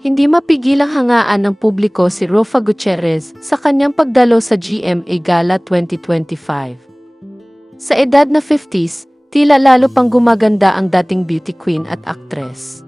Hindi mapigilang hangaan ng publiko si Rofa Gutierrez sa kanyang pagdalo sa GMA Gala 2025. Sa edad na 50s, tila lalo pang gumaganda ang dating beauty queen at actress.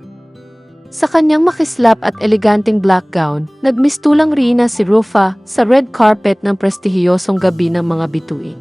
Sa kanyang makislap at eleganteng black gown, nagmistulang Rina si Rufa sa red carpet ng prestihiyosong gabi ng mga bituin.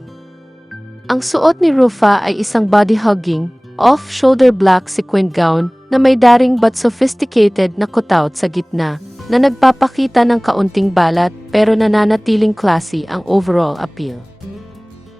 Ang suot ni Rufa ay isang body-hugging, off-shoulder black sequin gown na may daring but sophisticated na cutout sa gitna na nagpapakita ng kaunting balat pero nananatiling classy ang overall appeal.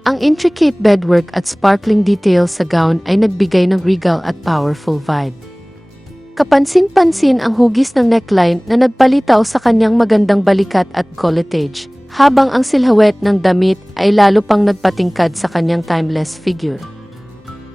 Ang intricate bedwork at sparkling details sa gown ay nagbigay ng regal at powerful vibe. Kapansin-pansin ang hugis ng neckline na nagpalitaw sa kanyang magandang balikat at colletage, habang ang silhouette ng damit ay lalo pang nagpatingkad sa kanyang timeless figure.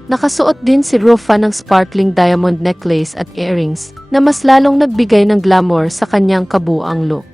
Nakasuot din si Rufa ng sparkling diamond necklace at earrings na mas lalong nagbigay ng glamour sa kanyang kabuang look.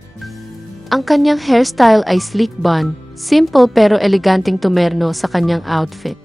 Ang kanyang hairstyle ay sleek bun, simple pero eleganteng tumerno sa kanyang outfit.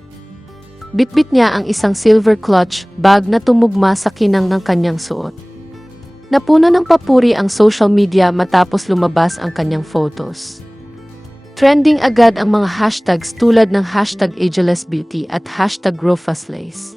Bitbit niya ang isang silver clutch bag na tumugma sa kinang ng kanyang suot. Napuno ng papuri ang social media matapos lumabas ang kanyang photos. Trending agad ang mga hashtags tulad ng hashtag agelessbeauty at hashtag Rofaslace.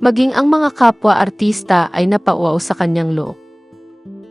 Maging ang mga kapwa artista ay napauaw sa kanyang look.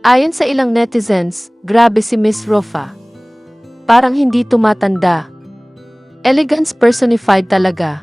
Ayon sa ilang netizens, grabe si Miss Rofa. Parang hindi tumatanda. Elegance personified talaga.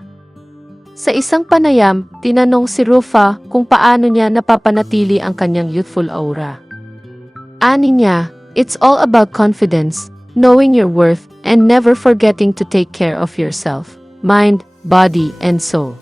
Sa isang panayam, tinanong si Rufa kung paano niya napapanatili ang kanyang youthful aura. Ani niya, it's all about confidence, knowing your worth, and never forgetting to take care of yourself, mind, body, and soul.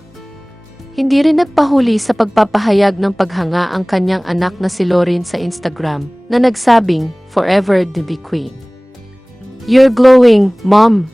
Hindi rin nagpahuli sa pagpapahayag ng paghanga ang kanyang anak na si Lauren sa Instagram na nagsabing, Forever to be queen. You're glowing, mom!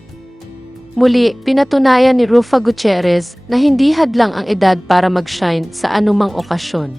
Muli, pinatunayan ni Rufa Gutierrez na hindi hadlang ang edad para mag-shine sa anumang okasyon.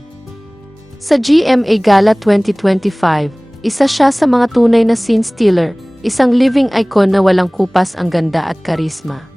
Sa GMA Gala 2025, isa siya sa mga tunay na scene stealer, isang living icon na walang kupas ang ganda at karisma.